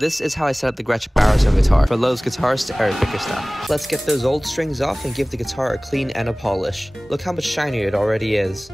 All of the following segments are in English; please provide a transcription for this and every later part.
This is how I set up the Gretsch baritone guitar, for Loathe's guitars to Erik Bickerstaffe. Let's get those old strings off and give the guitar a clean and a polish. Look how much shinier it already is.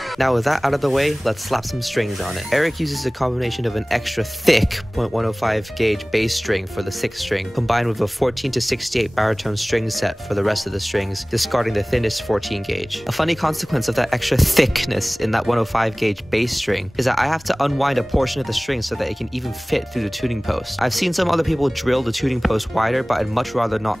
Now with that out of the way, let's slap some strings on it. Erik uses a combination of an extra thick 0.105 gauge bass string for the 6th string, combined with a 14 to 68 baritone string set for the rest of the strings, discarding the thinnest 14 gauge. A funny consequence of that extra thickness in that 105 gauge bass string is that I have to unwind a portion of the string so that it can even fit through the tuning post. I've seen some other people drill the tuning post wider, but I'd much rather not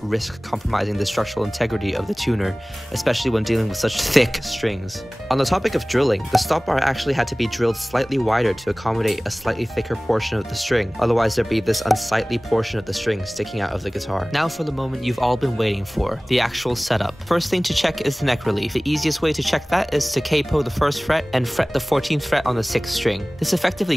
risk compromising the structural integrity of the tuner, especially when dealing with such thick strings. On the topic of drilling, drilling, the stop bar actually had to be drilled slightly wider to accommodate a slightly thicker portion of the string, otherwise there'd be this unsightly portion of the string sticking out of the guitar. Now for the moment you've all been waiting for, the actual setup. First thing to check is the neck relief. The easiest way to check that is to capo the first fret and fret the 14th fret on the 6th string. This effectively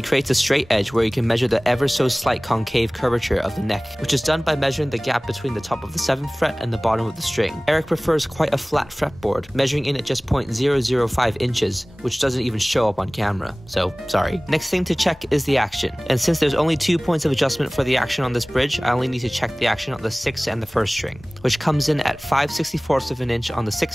creates a straight edge where you can measure the ever so slight concave curvature of the neck, which is done by measuring the gap between the top of the 7th fret and the bottom of the string. Erik prefers quite a flat fretboard, measuring in at just 0.005 inches, which doesn't even show up on camera, so sorry. Next thing to check is the action, and since there's only two points of adjustment for the action on this bridge, I only need to check the action on the 6th and the 1st string, which comes in at 5 64ths of an inch on the 6th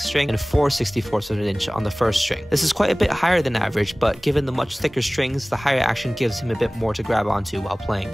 string and 4 64ths of an inch on the 1st string. This is quite a bit higher than average, but given the much thicker strings, the higher action gives him a bit more to grab onto while playing.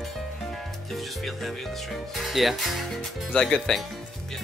Did you just feel heavy in the strings? Yeah. Is that a good thing? Yeah.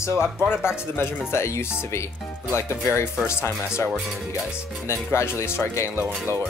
So I brought it back to the measurements that it used to be, like the very first time I started working with you guys, and then gradually started getting lower and lower.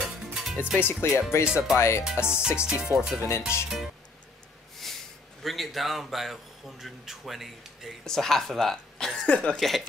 It's basically uh, raised up by a 64th of an inch, Bring it down by 128. so half of that. okay.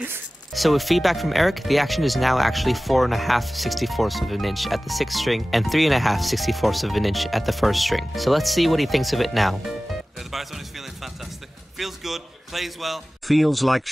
So with feedback from Erik, the action is now actually four and a half 64ths of an inch at the sixth string and three and a half 64ths of an inch at the first string. So let's see what he thinks of it now. Baritone is feeling fantastic. Feels good, plays well. Feels like